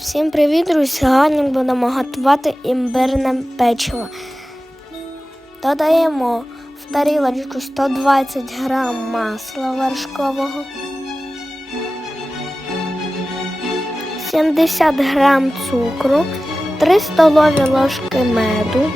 Всім привіт, друзі! Сьогодні будемо готувати імбирне печиво. Додаємо в тарілочку 120 грам масла вершкового, 70 грам цукру, 3 столові ложки меду,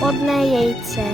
одне яйце.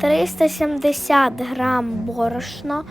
Триста сімдесят грам борошна,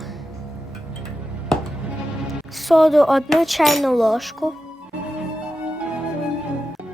соду одну чайну ложку,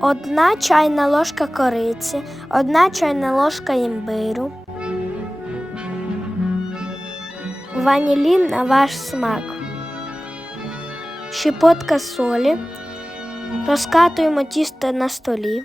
одна чайна ложка кориці, одна чайна ложка імбиру, ванілін на ваш смак, щепотка солі. Розкатуємо тісто на столі.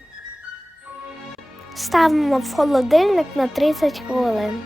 Ставимо в холодильник на 30 хвилин.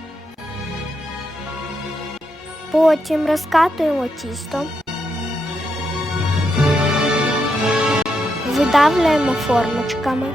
Потім розкатуємо тісто. Видавляємо формочками.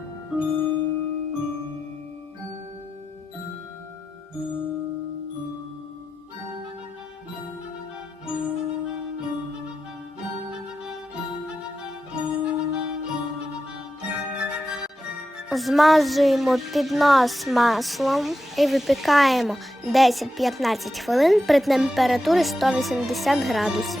Змазуємо піднос маслом і випікаємо 10-15 хвилин при температурі 180 градусів.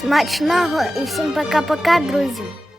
Смачного і всім пока-пока, друзі!